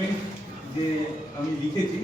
point যে আমি লিখেছি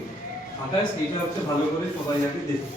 খাতায় সেইটা হচ্ছে ভালো করে সবাই যাতে দেখে।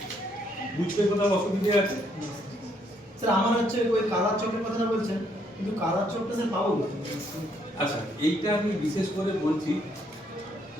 বুঝতে কোথাও অসুবিধে আছে? স্যার আমার হচ্ছে ওই কালার চকের কথাটা বলছেন কিন্তু কালার চকটা স্যার পাবো? আচ্ছা এইটা আমি বিশেষ করে বলছি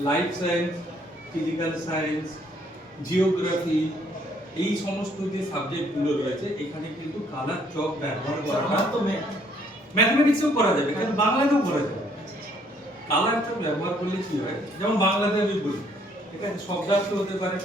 life science physical science geography এই সমস্ত যে সাবজেক্টগুলো রয়েছে এখানে কিন্তু কালার চক ব্যবহার করাটা তো ম্যাথমেটিক্সেও করা যাবে কিন্তু বাংলাতেও করা যাবে। কালার চক ব্যবহার করলে কি হয়? যেমন বাংলাতে আমি বলি, ঠিক আছে? শব্দার্থ হতে পারে।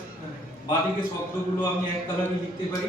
বাদিকে শব্দগুলো আমি এক কালারে লিখতে পারি।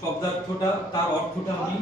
শব্দার্থটা, তার অর্থটা আমি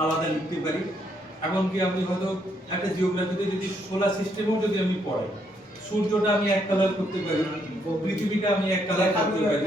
আলাদা লিখতে পারি। এমনকি আমি হয়তো একটা জিওগ্রাফিতে যদি সোলার সিস্টেমও যদি আমি পড়াই, সূর্যটা আমি এক কালার করতে পারি, পৃথিবীটা আমি এক কালার করতে পারি,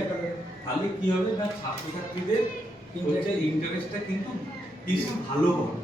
তাহলে কি হবে না, ছাত্রছাত্রীদের ইন্টারেস্টটা কিন্তু বেশি ভালো হবে।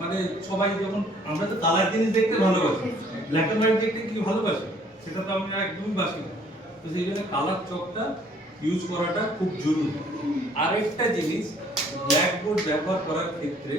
মানে সবাই যখন, আমরা তো কালার জিনিস দেখতে ভালোবাসি। ব্ল্যাক এন্ড হোয়াইট দেখতে কি ভালোবাসি? সেটা তো আমি একদমই বাসি না। তো সেই জন্য কালার চকটা ইউজ করাটা খুব জরুরি। আরেকটা জিনিস ব্ল্যাকবোর্ড ব্যবহার করার ক্ষেত্রে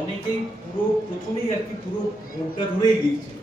অনেকেই পুরো প্রথমেই আর কি পুরো বোর্ডটা ধরেই লিখছে।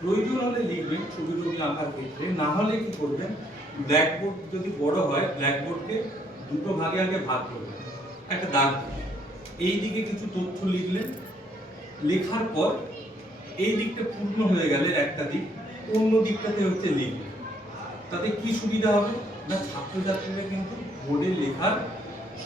প্রয়োজন হলে লিখবেন ছবি টবি আঁকার ক্ষেত্রে। না হলে কি করবেন? ব্ল্যাকবোর্ড যদি বড় হয় ব্ল্যাকবোর্ডকে দুটো ভাগে আগে ভাগ করবেন। একটা দাগ। এই দিকে কিছু তথ্য লিখলেন। লেখার পর এই দিকটা পূর্ণ হয়ে গেলে একটা দিক, অন্য দিকটাতে হচ্ছে লিখবেন তাতে কি সুবিধা হবে? না, ছাত্রছাত্রীরা কিন্তু বোর্ডে লেখার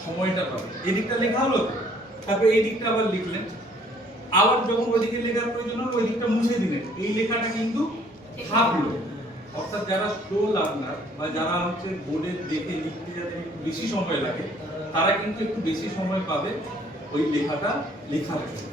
সময়টা পাবে। এই দিকটা লেখা হলো তারপরে এই দিকটা আবার লিখলেন। আবার যখন ওইদিকে লেখার প্রয়োজন হলো ওই দিকটা মুছে দিলেন। এই লেখাটা কিন্তু থাকল। অর্থাৎ যারা স্লো লার্নার বা যারা হচ্ছে বোর্ডে দেখে লিখতে যাদের একটু বেশি সময় লাগে, তারা কিন্তু একটু বেশি সময় পাবে। ওই লেখাটা লেখার জন্য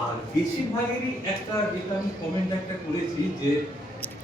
আর বেশিরভাগেরই একটা যেটা আমি কমেন্ট একটা করেছি যে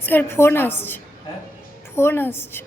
স্যার ফোন আসছে। হ্যাঁ? ফোন আসছে।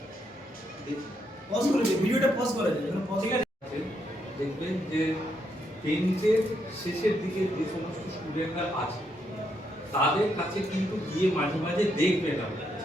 পজ করে দিই ভিডিওটা পজ করে দিই এখানে পজ দেখবেন যে টেন্থের শেষের দিকে যে সমস্ত স্টুডেন্টরা আছে তাদের কাছে কিন্তু গিয়ে মাঝে মাঝে দেখবেন আপনারা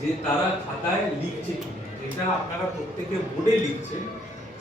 যে তারা খাতায় লিখছে কি এটা আপনারা প্রত্যেকে বোর্ডে লিখছেন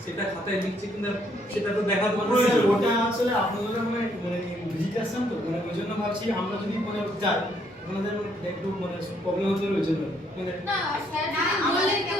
সেটা খাতায় লিখছে কিনা সেটা তো দেখা তো মানে প্রয়োজন ওটা আসলে আপনাদের মানে মানে ভিজিট আসছেন তো? মানে ওই জন্য ভাবছি আমরা যদি মানে যাই আপনাদের মানে একটু মানে প্রবলেম হতে ওই জন্য। মানে না স্যার যদি বলে কেউ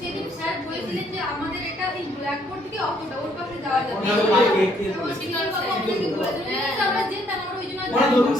সেদিন স্যার বলেছিলেন যে আমাদের এটা এই ব্ল্যাকবোর্ড থেকে অতটা ওর পাশে যাওয়া যাবে। ওটা তো আগে কে তো বলেছে? সিনিয়র বাবু আমাদেরকে বলেছিলেন। যে আমরা যেতাম আমরা ওই জন্য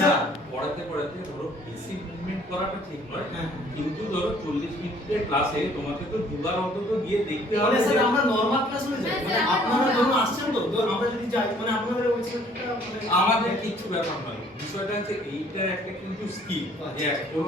না, পড়াতে পড়াতে ধরো বেশি মুভমেন্ট করাটা ঠিক নয়। হ্যাঁ। কিন্তু ধরো চল্লিশ মিনিটের ক্লাসে তোমাকে তো দুবার অন্তত গিয়ে দেখতে হবে স্যার আমরা নরমাল ক্লাস হয়ে যাই। হ্যাঁ, মানে আপনারা ধরুন আসছেন তো তো আমরা যদি যাই মানে আপনাদের ওয়েবসাইটটা মানে আমাদের কিচ্ছু ব্যাপার নয়। বিষয়টা হচ্ছে এইটার একটা কিন্তু স্কিল যে একজন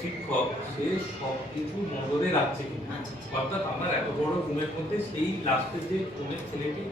শিক্ষক সে সব কিছু নজরে রাখছে কিনা। আচ্ছা, আচ্ছা। অর্থাৎ আমার এত বড় রুমের মধ্যে সেই লাস্টে যে কোণের ছেলেটি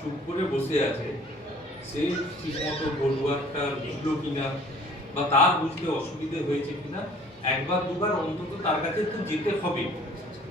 চুপ করে বসে আছে সে ঠিকমতো বড়ুয়ারটা বুঝলো কিনা বা তার বুঝতে অসুবিধে হয়েছে কিনা, একবার দুবার অন্তত তার কাছে তো যেতে হবে।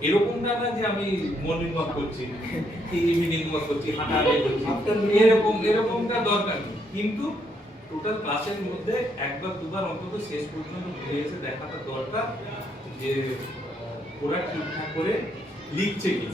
এরকমটা না যে আমি মর্নিং ওয়াক করছি ইভিনিং ওয়াক করছি, হাঁটাহাঁটি করছি। এরকম এরকমটা দরকার কিন্তু টোটাল ক্লাসের মধ্যে একবার দুবার অন্তত শেষ পর্যন্ত ঘুরে এসে দেখাটা দরকার যে ওরা ঠিকঠাক করে লিখছে কি।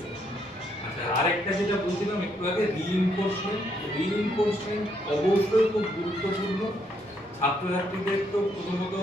আচ্ছা আরেকটা যেটা বলছিলাম একটু আগে রিইনফোর্সমেন্ট রিইনফোর্সমেন্ট অবশ্যই খুব গুরুত্বপূর্ণ। ছাত্রছাত্রীদের তো প্রথমত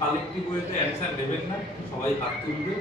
কালেক্টিভ ওয়েতে অ্যান্সার দেবেন না সবাই হাত তুলবে।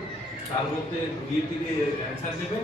তার মধ্যে ঘুরিয়ে ফিরে অ্যান্সার দেবেন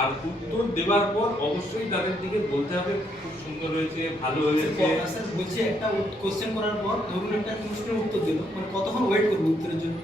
আর উত্তর দেওয়ার পর অবশ্যই তাদের দিকে বলতে হবে খুব সুন্দর হয়েছে ভালো হয়েছে। স্যার বলছি একটা কোশ্চেন করার পর ধরুন একটা প্রশ্নের উত্তর দিল মানে কতক্ষণ ওয়েট করব উত্তরের জন্য?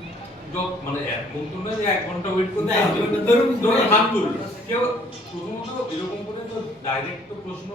মানে এমন তো না যে এক ঘণ্টা ওয়েট করতে এক ধরুন, ধরুন। হাত তুললো কেউ প্রথমত এরকম করে তো ডাইরেক্ট তো প্রশ্ন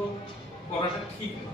করাটা ঠিক না।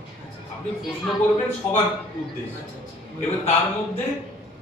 আপনি প্রশ্ন করবেন সবার উদ্দেশ্যে। আচ্ছা আচ্ছা। এবার তার মধ্যে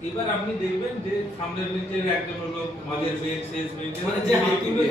এবার আপনি দেখবেন যে সামনের বেঞ্চের একজন হলো মাঝের বেঞ্চ শেষ বেঞ্চ মানে যে হাত তুলবে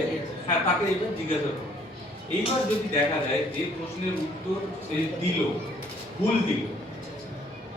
হ্যাঁ তাকে এবার জিজ্ঞাসা করুন। এইবার যদি দেখা যায় যে প্রশ্নের উত্তর সে দিল ভুল দিল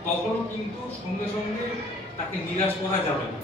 তখনও কিন্তু সঙ্গে সঙ্গে তাকে নিরাশ করা যাবে না।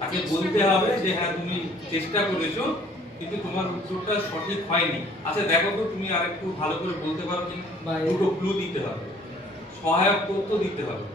তাকে বলতে হবে যে হ্যাঁ তুমি চেষ্টা করেছ কিন্তু তোমার উত্তরটা সঠিক হয়নি। আচ্ছা দেখো তো তুমি আরেকটু ভালো করে বলতে পারো কি দুটো ক্লু দিতে হবে। সহায়ক তথ্য দিতে হবে।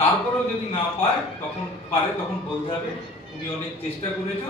তারপরেও যদি না পায় তখন পারে তখন বলতে হবে তুমি অনেক চেষ্টা করেছ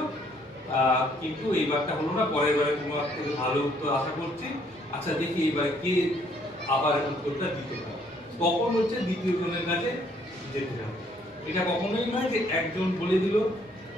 কিন্তু এইবারটা হলো না পরের বারে তোমার থেকে ভালো উত্তর আশা করছি। আচ্ছা দেখি এবার কে আবার উত্তরটা দিতে পারে। তখন হচ্ছে দ্বিতীয় জনের কাছে যেতে হবে। এটা কখনোই নয় যে একজন বলে দিল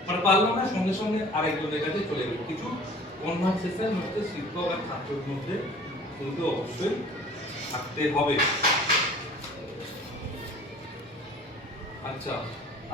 মানে পারল না, সঙ্গে সঙ্গে আরেকজনের কাছে চলে গেল। কিছু কনভারসেশন হচ্ছে, শিক্ষক আর ছাত্রের মধ্যে কিন্তু অবশ্যই থাকতে হবে। আচ্ছা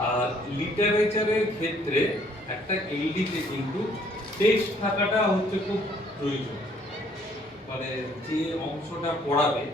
আর লিটারেচারের ক্ষেত্রে একটা এলডিতে কিন্তু টেক্সট থাকাটা হচ্ছে খুব প্রয়োজন। মানে যে অংশটা পড়াবে,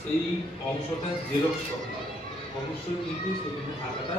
সেই অংশটা জেরক্স অবশ্যই কিন্তু সেখানে থাকাটা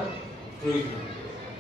প্রয়োজন।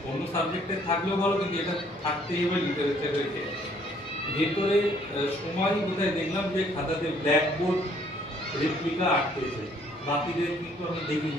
অন্য সাবজেক্টে থাকলেও ভালো, কিন্তু এটা থাকতেই হবে লিটারেচারের ক্ষেত্রে ভেতরে সময় কোথায় দেখলাম যে খাতাতে ব্ল্যাকবোর্ড রেপ্লিকা আটকেছে। বাকিদের কিন্তু আমি দেখিনি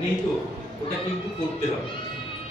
নেই তো, ওটা কিন্তু করতে হবে।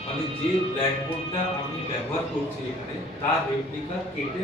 মানে যে ব্ল্যাকবোর্ডটা আমি ব্যবহার করছি এখানে, তার রেপ্লিকা কেটে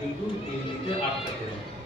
কিন্তু এই আটকাতে হবে।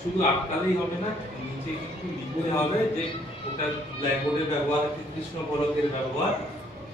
শুধু আটকালেই হবে না, নিচে কিন্তু লিখতে হবে যে ওটা ব্ল্যাকবোর্ডের ব্যবহার, কৃষ্ণ ফলকের ব্যবহার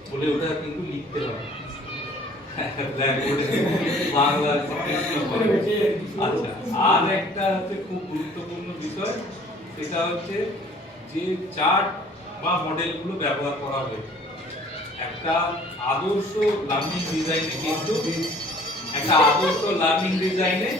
বলে ওটা কিন্তু লিখতে হবে। আচ্ছা আর একটা হচ্ছে খুব গুরুত্বপূর্ণ বিষয়, সেটা হচ্ছে যে চার্ট বা মডেলগুলো ব্যবহার করা হয়েছে একটা আদর্শ লার্নিং ডিজাইনে কিন্তু, একটা আদর্শ লার্নিং ডিজাইনে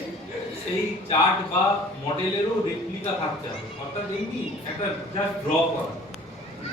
সেই চার্ট বা মডেলেরও রেপ্লিকা থাকতে হবে। অর্থাৎ এমনি একটা জাস্ট ড্র করা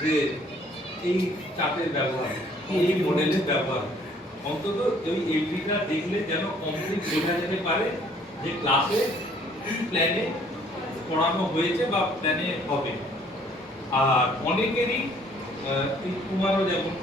যে এই চার্টের ব্যবহার কি এই মডেলের ব্যবহার। অন্তত ওই এলডিটা দেখলে যেন কমপ্লিট বোঝা যেতে পারে যে ক্লাসে কি প্ল্যানে পড়ানো হয়েছে বা প্ল্যানে হবে। আর অনেকেরই তোমারও যেমন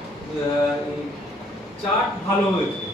চার্ট ভালো হয়েছে,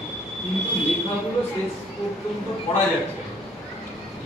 কিন্তু লেখাগুলো শেষ পর্যন্ত পড়া যাচ্ছে।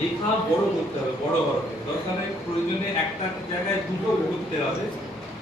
লেখা বড় করতে হবে, বড় হরফে দরকারে প্রয়োজনে একটা জায়গায় দুটো করতে হবে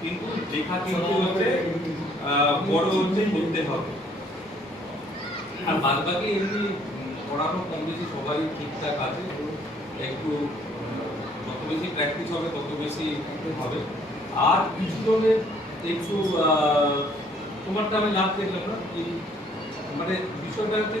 কিন্তু লেখা কিন্তু হচ্ছে বড় হচ্ছে করতে হবে। আর বাদ বাকি এমনি পড়ানো কম বেশি সবাই ঠিকঠাক আছে একটু যত বেশি প্র্যাকটিস হবে, তত বেশি হবে। আর কিছু জনের একটু তোমারটা আমি লাভ দেখলাম না মানে বিষয়টা হচ্ছে,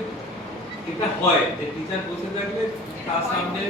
এটা হয় যে টিচার বসে থাকলে তার সামনে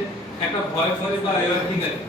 একটা ভয় ভয় বা ঠিক আছে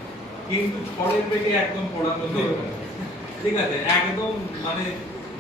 কিন্তু ছড়ের বেগে একদম পড়ানো ঠিক আছে? একদম মানে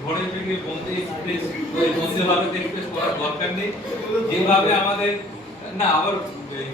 ঝড়ের বেগে বন্দে এক্সপ্রেস ওই বন্দে ভারত এক্সপ্রেস করার দরকার নেই। যেভাবে আমাদের না আবার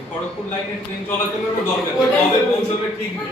খড়গপুর লাইনে ট্রেন চলাচলেরও দরকার কবে পৌঁছবে ঠিক নেই।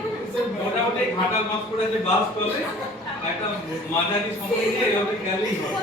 মোটামুটি ঘাটাল মাস করে যে বাস চলে একটা মাঝারি সময় নিয়ে এভাবে গেলেই হয়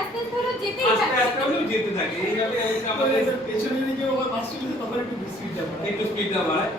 আস্তে আস্তে হলো যেতেই থাকে। আস্তে হলেও যেতে থাকে। এইভাবে হচ্ছে আমাদের পেছনের দিকে আবার বাস চলেছে তখন একটু বিস্মিত একটু স্পিডটা বাড়ায়।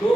তো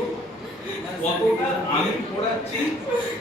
কতটা আমি পড়াচ্ছি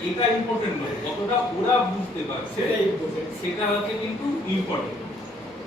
এটা ইম্পর্টেন্ট নয়। কতটা ওরা বুঝতে পারছে সেটা হচ্ছে কিন্তু ইম্পর্টেন্ট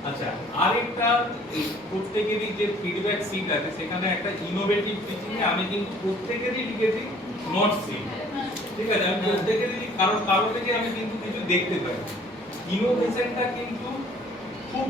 আচ্ছা আরেকটা প্রত্যেকেরই যে ফিডব্যাক সিট আছে সেখানে একটা ইনোভেটিভ টিচিং এ আমি কিন্তু প্রত্যেকেরই লিখেছি নট সি ঠিক আছে? আমি প্রত্যেকেরই কারণ কারণ থেকে আমি কিন্তু কিছু দেখতে পাই। ইনোভেশনটা কিন্তু খুব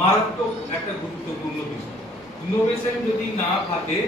মারাত্মক একটা গুরুত্বপূর্ণ বিষয়। ইনোভেশন যদি না থাকে,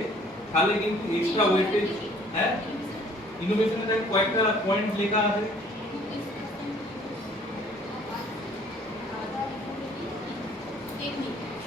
তাহলে কিন্তু এক্সট্রা ওয়েটেজ হ্যাঁ? ইনোভেশনের কয়েকটা পয়েন্ট লেখা আছে।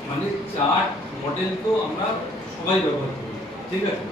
মানে চার্ট মডেল তো আমরা সবাই ব্যবহার করি, ঠিক আছে?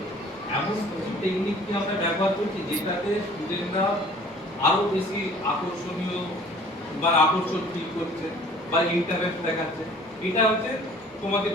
এমন কিছু টেকনিক কি আমরা ব্যবহার করছি যেটাতে স্টুডেন্টরা আরও বেশি আকর্ষণীয় বা আকর্ষণ ফিল করছে বা ইন্টারেস্ট দেখাচ্ছে, এটা হচ্ছে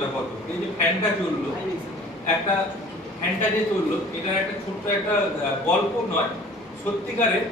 ব্যবহার করতে এই যে ফ্যানটা চলল, একটা ফ্যানটা যে চলল, এটার একটা ছোট্ট একটা গল্প নয়, সত্যিকারের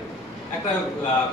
একটা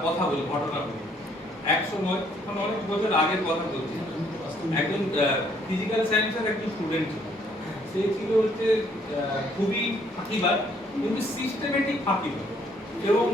কথা বলি, ঘটনা বলি। এক সময় মানে অনেক বছর আগের কথা বলছি, একজন ফিজিক্যাল সায়েন্সের একজন স্টুডেন্ট ছিল। সে ছিল হচ্ছে খুবই ফাঁকিবার কিন্তু সিস্টেমেটিক ফাঁকিবার এবং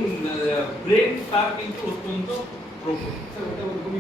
ব্রেন তার কিন্তু অত্যন্ত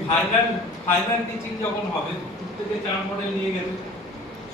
ফাইনাল ফাইনাল টিচিং যখন হবে থেকে চার মডেল নিয়ে গেছে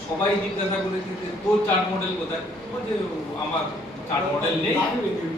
সবাই জিজ্ঞাসা করেছে যে তোর চার মডেল কোথায়? বলছে আমার চার মডেল নেই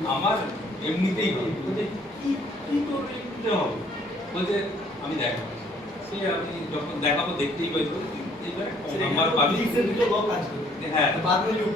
আমার এমনিতেই হবে। বলছে কি কি তোর এমনিতে হবে? বলছে আমি দেখাবো। সে আমি যখন দেখাবো দেখতেই পাই পাবি? দুটো লক হ্যাঁ।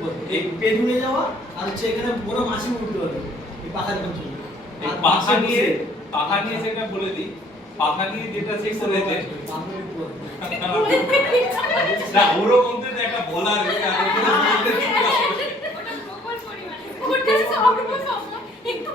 করতে এই পেন উড়ে যাওয়া আর হচ্ছে এখানে বড় মাছি উঠতে হবে এই পাখা যখন চলবে পাখা নিয়ে পাখা নিয়ে সেটা বলে দিই পাখা নিয়ে যেটা সে করেছে না ওরও মধ্যে একটা বলার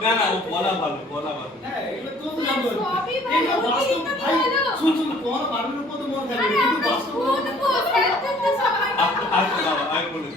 না না ও বলা ভালো বলা ভালো। হ্যাঁ এগুলো তো জানব। সবই ভালো, বাস্তব ভাই শুন শুন কোন বারবার উপর তো মনে থাকবে কিন্তু বাস্তব শুনব, স্যার তো সবাই আচ্ছা আচ্ছা, আমি বলে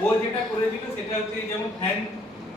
ও যেটা করেছিল সেটা হচ্ছে যেমন ফ্যান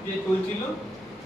যে চলছিল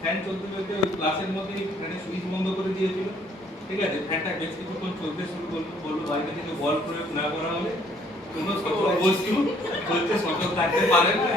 ফ্যান চলতে চলতে ওই ক্লাসের মধ্যে ফ্যানের সুইচ বন্ধ করে দিয়েছিল। ঠিক আছে? ফ্যানটা বেশ কিছুক্ষণ চলতে শুরু করল। বলল বাইরে থেকে বল প্রয়োগ না করা হলে কোনো সচল বস্তু চলতে সচল থাকতে পারে না।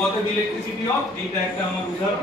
কত ইলেকট্রিসিটি অফ এইটা একটা আমার উদাহরণ।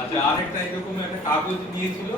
আচ্ছা আরেকটা এরকম একটা কাগজ নিয়েছিল।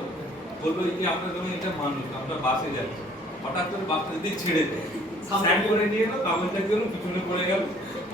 বলল এই যে আমরা ধরুন এটা মানুষ আমরা বাসে যাচ্ছি। হঠাৎ করে বাসটা যদি ছেড়ে দেয় স্ট্যান্ড করে নিয়ে এলো কাগজটা গেল পিছনে পড়ে গেল।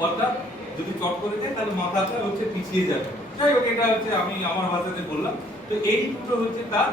অর্থাৎ যদি চট করে যায় তাহলে মাথাটা হচ্ছে পিছিয়ে যাবে। যাই হোক এটা হচ্ছে আমি আমার ভাষাতে বললাম। তো এই দুটো হচ্ছে তার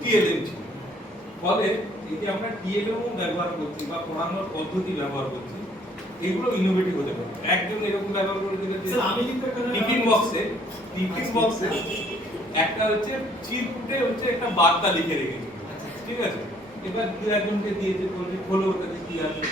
টিএলএম ছিল। ফলে এই যে আমরা টিএলএম ব্যবহার করছি বা পড়ানোর পদ্ধতি ব্যবহার করছি এগুলো ইনোভেটিভ হতে পারে। একজন এরকম ব্যবহার করে দিলে আমি টিফিন বক্সে টিফিন বক্সে একটা হচ্ছে চিরকুটে হচ্ছে একটা বার্তা লিখে রেখেছে ঠিক আছে? এবার দু একজনকে দিয়েছে বলছে খোলো ওটাতে কি আছে?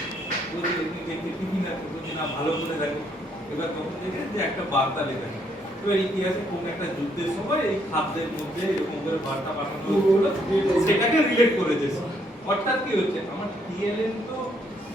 বলছে এমনি টিফিন আছে। বলছে না ভালো করে দেখো। এবার তখন দেখে যে একটা বার্তা লেখা এবার ইতিহাসে কোন একটা যুদ্ধের সময় এই খাদ্যের মধ্যে এরকম করে বার্তা পাঠানো সেটাকে রিলেট করেছে অর্থাৎ কি হচ্ছে? আমার টিএলএন তো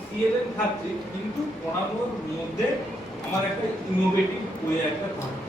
টিএলএন থাকছে কিন্তু পড়ানোর মধ্যে আমার একটা ইনোভেটিভ ওয়ে একটা থাকে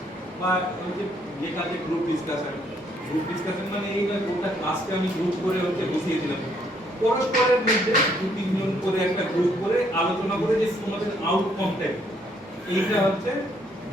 বা ওই যে কাজে গ্রুপ ডিসকাশন গ্রুপ ডিসকাশন মানে এই না গোটা ক্লাসকে আমি গ্রুপ করে হচ্ছে বসিয়েছিলাম। পরস্পরের মধ্যে দু তিনজন করে একটা গ্রুপ করে আলোচনা করে যে তোমাদের আউটকামটা। এইটা হচ্ছে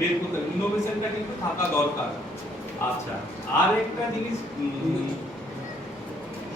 বের করতে ইনোভেশনটা কিন্তু থাকা দরকার। আচ্ছা আর একটা জিনিস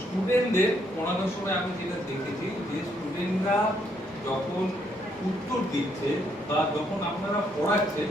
স্টুডেন্টদের পড়ানোর সময় আমি যেটা দেখেছি যে স্টুডেন্টরা যখন উত্তর দিচ্ছে বা যখন আপনারা পড়াচ্ছেন,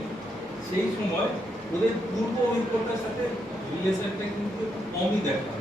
সেই সময় ওদের পূর্ব অভিজ্ঞতার সাথে রিলেশনটা কিন্তু কমই দেখা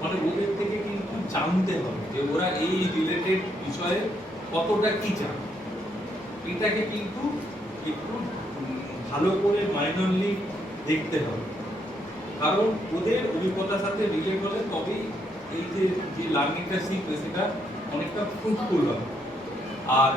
মানে ওদের থেকে কিন্তু জানতে হবে যে ওরা এই রিলেটেড বিষয়ে কতটা কি জানে এটাকে কিন্তু একটু ভালো করে মাইনরলি দেখতে হবে। কারণ ওদের অভিজ্ঞতার সাথে রিলেট হলে তবেই এই যে যে লার্নিংটা শিখবে, সেটা অনেকটা ফ্রুটফুল হবে। আর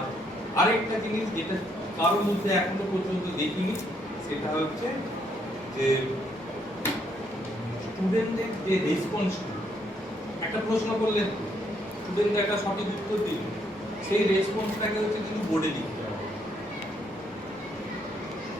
আরেকটা জিনিস যেটা কারোর মধ্যে এখনও পর্যন্ত দেখিনি, সেটা হচ্ছে যে স্টুডেন্টদের যে রেসপন্স একটা প্রশ্ন করলেন স্টুডেন্ট একটা সঠিক উত্তর দিল, সেই রেসপন্সটাকে হচ্ছে কিন্তু বোর্ডে হবে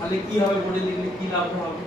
তাহলে কি হবে বোর্ডে লিখলে কি লাভ হবে?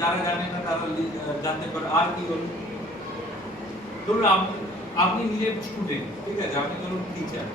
যারা জানে না তারা জানতে পারে। আর কি হলো? ধরুন আপনি নিজের স্টুডেন্ট ঠিক আছে? আপনি ধরুন টিচার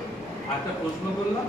একটা প্রশ্ন করলাম,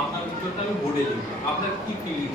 আপনার উত্তরটা আমি বোর্ডে লিখলাম আপনার কি ফিলিং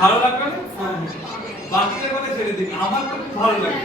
ভালো লাগবে না? কথা ছেড়ে দিন। আমার তো খুব ভালো লাগে।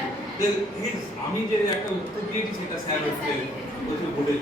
আমি যে একটা উত্তর দিয়েছি, সেটা স্যার বলছে বোর্ডে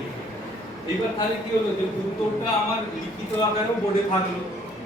এবার তাহলে কি হলো যে উত্তরটা আমার লিখিত আকারেও বোর্ডে থাকল,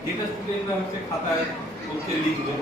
যেটা স্টুডেন্টরা হচ্ছে খাতায় হচ্ছে লিখবে।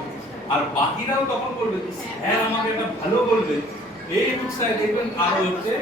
আর বাকিরাও তখন বলবে, স্যার, আমাকে একটা ভালো বলবে। এই উৎসাহে দেখবেন আরও হচ্ছে,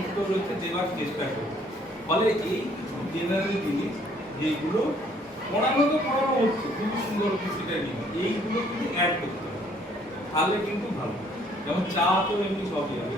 উত্তর হচ্ছে দেওয়ার চেষ্টা করবে ফলে এই জেনারেল জিনিস, যেগুলো পড়ানো তো পড়ানো হচ্ছে, খুবই সুন্দর সেটা নিয়ে। এইগুলো কিন্তু অ্যাড করতে হবে। তাহলে কিন্তু ভালো। যেমন চা তো এমনি সবই হবে।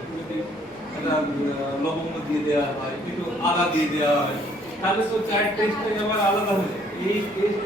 লবঙ্গ দিয়ে দেওয়া হয়, একটু আদা দিয়ে দেওয়া হয়। তাহলে তো চায়ের টেস্টটা আবার আলাদা হয়ে যায়। এই কিন্তু।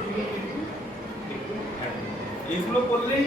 এগুলো করলেই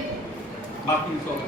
বাকি সব।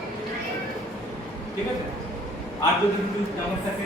ঠিক আছে? আর যদি কিছু জানার থাকে?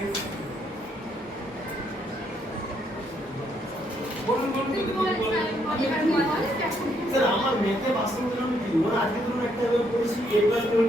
আমার মেথে বাস্তব উদাহরণ কি? ওরা আজকে ধরুন একটা করেছি এ ধরুন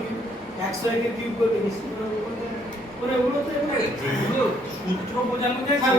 একশো একের কিউব করে নিচ্ছি মানে ওগুলো তো যেগুলো সূত্র বোঝানো যায় হ্যাঁ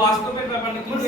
বাস্তবের ব্যাপার না কিন্তু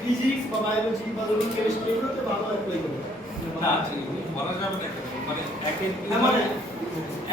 ফিজিক্স বা বায়োলজি বা ধরুন কেমিস্ট্রি এগুলোতে ভালো অ্যাপ্লাই করে। না বলা যাবে না মানে একের হ্যাঁ, মানে-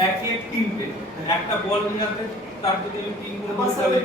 এক এক তিনটে। একটা বল নিয়ে আসবে তার যদি আমি তিন করে আমার বলি স্যার তাহলে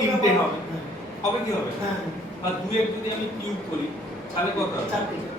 তিনটে হবে। হ্যাঁ। হবে কি হবে? হ্যাঁ। বা দুয়ের যদি আমি কিউব করি তাহলে কত হবে?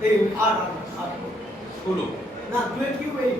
এই আট আট আট না দুয়ের কিউব এই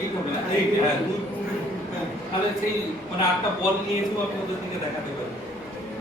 এই হবে না? এই হ্যাঁ দুই হ্যাঁ। তাহলে সেই মানে আটটা বল নিয়ে এসেও আপনি ওদের দিকে দেখাতে পারেন।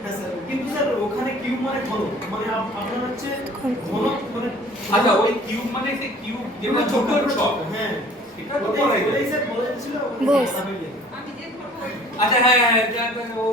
হ্যাঁ স্যার কিন্তু স্যার ওখানে কিউব মানে ঘন। মানে আপনার হচ্ছে ঘন মানে আচ্ছা ওই কিউব মানে সেই কিউব যেটা ছোট ছক হ্যাঁ। এটা তো বলে আচ্ছা হ্যাঁ হ্যাঁ ও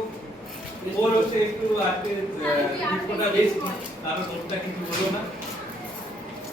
ওর হচ্ছে একটু আজকে ওরটা হলো না।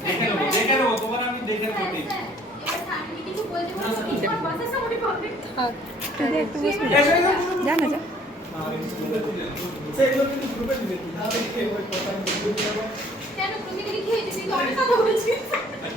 দেখে নেব দেখে নেব তোমার আমি দেখে নেব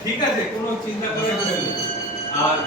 ঠিক আছে কোনো চিন্তা করে আর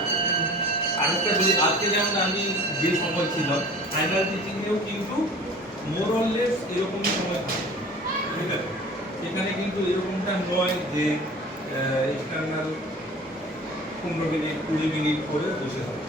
আরেকটা বলি আজকে যেমন আমি যে সময় ছিল ফাইনাল টিচিং এও কিন্তু মোরলেস এরকমই সময় থাকে ঠিক আছে সেখানে কিন্তু এরকমটা নয় যে এক্সটার্নাল পনেরো মিনিট, কুড়ি মিনিট করে বসে হবে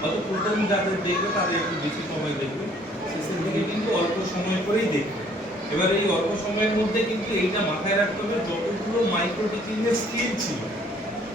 হয়তো প্রথম যাদের দেখবে তাদের একটু বেশি সময় দেখবে। শেষের দিকে কিন্তু অল্প সময় করেই দেখবে। এবার এই অল্প সময়ের মধ্যে কিন্তু এইটা মাথায় রাখতে হবে, যতগুলো মাইক্রো টিচিং এর স্কিল ছিল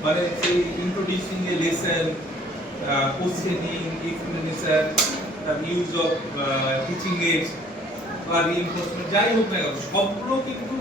মানে সেই introducing a lesson questioning explanation use of teaching aids বা রিইনফোর্সমেন্ট যাই হোক না কেন, সবগুলো কিন্তু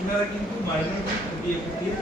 ওনারা কিন্তু মাইনর দিয়ে দিয়ে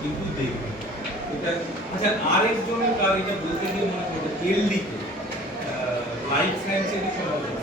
কিন্তু দেখবে। এটা আচ্ছা আরেকজনের কার এটা বলতে গিয়ে মনে পড়ে এলডি তে লাইফ সায়েন্সেরই সমালোচনা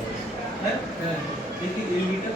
হ্যাঁ হ্যাঁ দেখি এলডিটা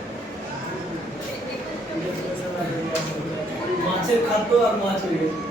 মাছের খাদ্য আর মাছ হয়ে গেছে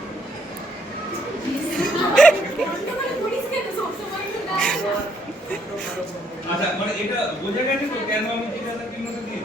অন্ধকারে বলিস কেন সবসময় তো না আচ্ছা মানে এটা বোঝা গেছে তো কেন আমি জিজ্ঞাসা চিহ্নটা দিই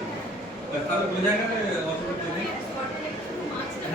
তাহলে বোঝা গেছে অসুবিধা নেই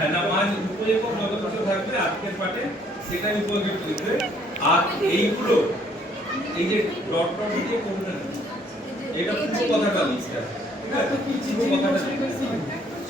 হ্যাঁ না মান উপযোগ যত কিছু থাকবে আজকের পাঠে সেটাই উপযোগ লিখবে আর এইগুলো এই যে ডট ডট দিয়ে করবে না এটা পুরো কথাটা লিখতে হবে ঠিক আছে? পুরো কথাটা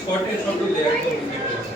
শর্টে শর্টে একদম লিখতে হবে।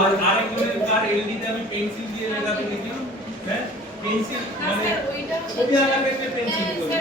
আর আরেকজনের কার এলডি আমি পেন্সিল দিয়ে লেখাতে গেছি হ্যাঁ? পেন্সিল মানে ছবি আঁকার ক্ষেত্রে পেন্সিল করে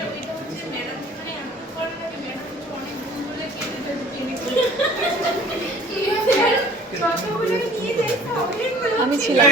আমি ছিলাম।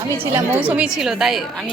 আমি ছিলাম মৌসুমি ছিল তাই আমি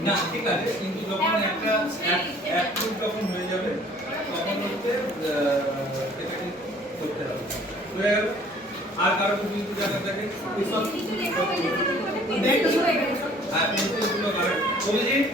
না ঠিক আছে কিন্তু যখন একটা অ্যাপ্রুভ যখন হয়ে যাবে তখন হচ্ছে আহ, করতে হবে। আর কারও থাকে এসব আর পেন্সিলগুলো কারও অভিজিৎ?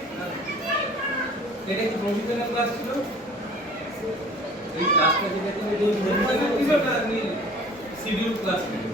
এটা কি প্রফেশনাল ক্লাস ছিল? এই ক্লাসটা যেটা ছিল এটা প্রফেশনাল ছিল না আমি শিডিউল ক্লাস ছিল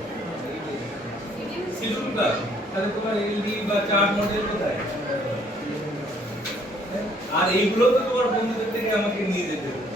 শিডিউল ক্লাস তাহলে তোমার এলডি বা চার্ট মডেল কোথায়? আর এইগুলো তো তোমার বন্ধুদের থেকে আমাকে নিয়ে যেতে হবে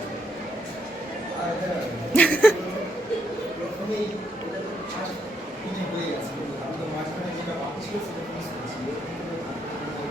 প্রথমেই এটা তো ফার্স্ট দিনে হয়ে গেছে আমি তো মাঝখানে যেটা বাকি ছিল সেটা মিস করেছি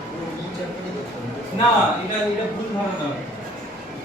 পুরো নিউ চ্যাপ্টারই দেখতে হবে না, এটা এটা ভুল ধারণা।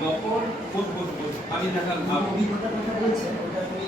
যখন বোঝ বোঝ বোঝ আমি দেখার কথা বলছেন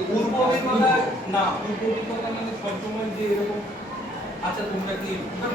পূর্ব অভিজ্ঞতা, না, পূর্ব অভিজ্ঞতা মানে সবসময় যে এরকম আচ্ছা তোমরা কি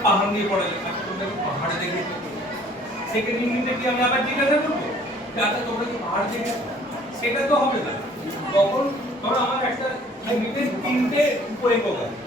পাহাড় নিয়ে পড়ালে? আচ্ছা তোমরা কি পাহাড়ে দেখে সেকেন্ড ইউনিটে কি আমি আবার জিজ্ঞাসা করব? আচ্ছা তোমরা কি পাহাড় দেখে সেটা তো হবে না। তখন, ধরো, আমার একটা ইউনিটে তিনটে উপএকক আছে?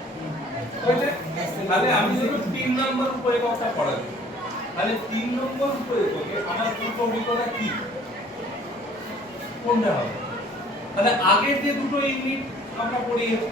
তাহলে আমি যদি তিন নম্বর উপএককটা পড়াবো তাহলে তিন নম্বর উপএককে আমার পূর্ব অভিজ্ঞতা কি? কোনটা হবে? তাহলে আগের যে দুটো ইউনিট আমরা পড়িয়েছি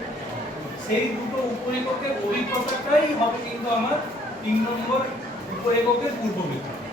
সেই দুটো উপএককের অভিজ্ঞতাটাই হবে কিন্তু আমার তিন নম্বর উপএককের পূর্ব অভিজ্ঞতা।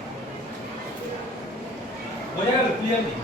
বোঝা গেল ক্লিয়ারলি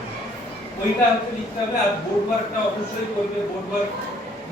ওইটা হচ্ছে লিখতে হবে আর বোর্ড ওয়ার্কটা অবশ্যই করবে বোর্ড ওয়ার্ক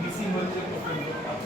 মিসিং হচ্ছে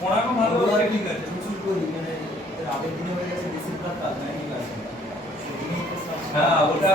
পড়ানো ভালো ঠিক আছে। প্রচুর করি মানে আগের দিনে হয়ে গেছে ডিসিপ্লিন কাজ নাইন ক্লাস সেদিনই তো সব হ্যাঁ ওটা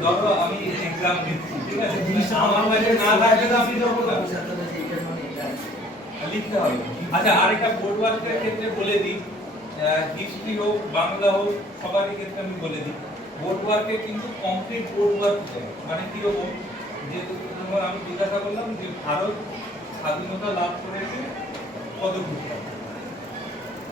ধরো আমি আচ্ছা সবারই ক্ষেত্রে আমি বলে দিই। বোর্ড কিন্তু কমপ্লিট বোর্ড ওয়ার্ক মানে কীরকম? যে তোমার আমি জিজ্ঞাসা করলাম যে ভারত স্বাধীনতা লাভ করেছে কত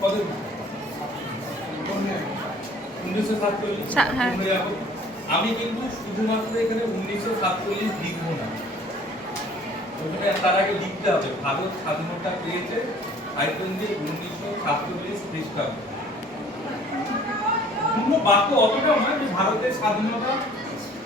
কত উনিশশো সাতচল্লিশ সা- হ্যাঁ। আমি কিন্তু শুধুমাত্র এখানে উনিশশো সাতচল্লিশ লিখব না। ওখানে তার আগে লিখতে হবে ভারত স্বাধীনতা পেয়েছে উনিশশো সাতচল্লিশ খ্রিস্টাব্দ পূর্ণ বাক্য অতটাও নয় যে ভারতের স্বাধীনতা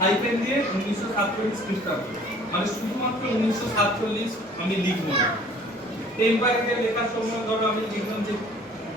হাইফেন দিয়ে উনিশশো সাতচল্লিশ খ্রিস্টাব্দ মানে শুধুমাত্র উনিশশো সাতচল্লিশ আমি লিখব না। টেম্পারেচার লেখার সময় ধরো আমি লিখলাম যে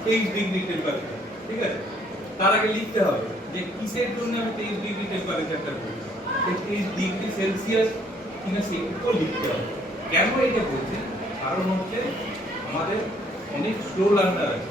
তেইশ ডিগ্রি টেম্পারেচার ঠিক আছে? তার আগে লিখতে হবে যে কিসের জন্য আমি তেইশ ডিগ্রি টেম্পারেচারটা করি তেত্রিশ ডিগ্রি সেলসিয়াস কিনা সেগুলো লিখতে হবে। কেন এটা বলছে? কারণ হচ্ছে আমাদের অনেক স্লো লার্নার আছে।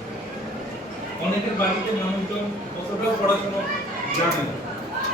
অনেকের বাড়িতে মানুষজন অতটাও পড়াশোনা জানে না।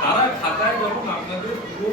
তারা খাতায় যখন আপনাদের পুরো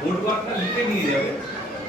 বোর্ড ওয়ার্কটা লিখে নিয়ে যাবে,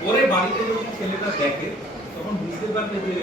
পরে বাড়িতে যখন ছেলেটা দেখে, তখন বুঝতে পারবে যে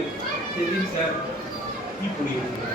সেদিন স্যার কি পড়িয়েছিলেন।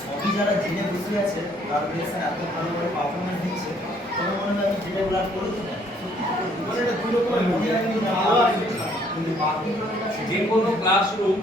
সবই যারা জেনে বসে আছে তার এত পারফরমেন্স দিচ্ছে মনে হয় আমি ব্লাড করেছি না যে কোনো ক্লাসরুম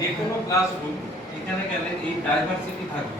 যে কোনো ক্লাসরুম এখানে গেলে এই ডাইভার্সিটি থাকবে।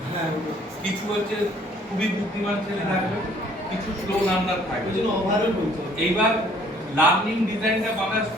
কিছু হচ্ছে খুবই বুদ্ধিমান ছেলে থাকবে কিছু স্লো লার্নার থাকবে। এইবার লার্নিং ডিজাইনটা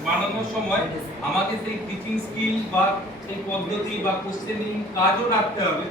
বানানোর সময় আমাকে সেই টিচিং স্কিল বা সেই পদ্ধতি বা কোশ্চেনিং কাজও রাখতে হবে।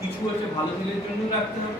কিছু হচ্ছে ভালো ছেলের জন্য রাখতে হবে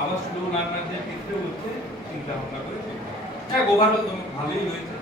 আবার স্লো লার্নারদের ক্ষেত্রে হচ্ছে চিন্তা ভাবনা করে হ্যাঁ ওভারঅল তো ভালোই হয়েছে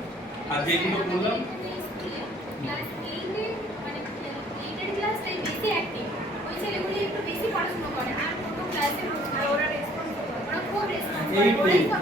আর যেগুলো বললাম। এই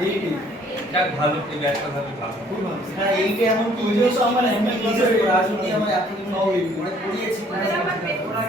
এইটে মানে পড়াশোনা কিছু। যাক ভালো এই ব্যাচটা ভালো ভালো খুব ভালো। সেটা এইটে এমন কি জন্য তো আমার নিজের ক্লাসে রাজনীতি আমার এতদিন সব এই। করে পড়িয়েছি ওরা আমাদের। ওরা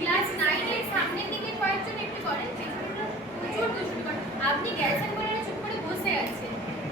ক্লাস নাইনের সামনের দিকে কয়েকজন একটু করে পেছনেররা প্রচুর দুষ্টুমি করে আপনি গেছেন বলে এরা চুপ করে বসে আছে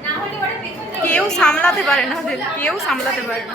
না হলে ওরা পেছন থেকে কেউ সামলাতে পারে না ওদের, কেউ সামলাতে পারে না।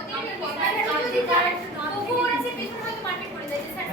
ওদের কথা যদি তার তবুও ওরা সে পেছন হয়তো মারপিট করে দেয় যে স্যার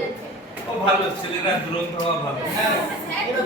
যাচ্ছে ও ভালো ছেলেরা দুরন্ত হওয়া ভালো। হ্যাঁ, এটা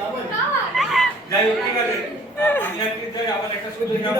আমরা? যাই। হোক ঠিক আছে আমি আজকে যাই আবার একটা সুযোগ যাব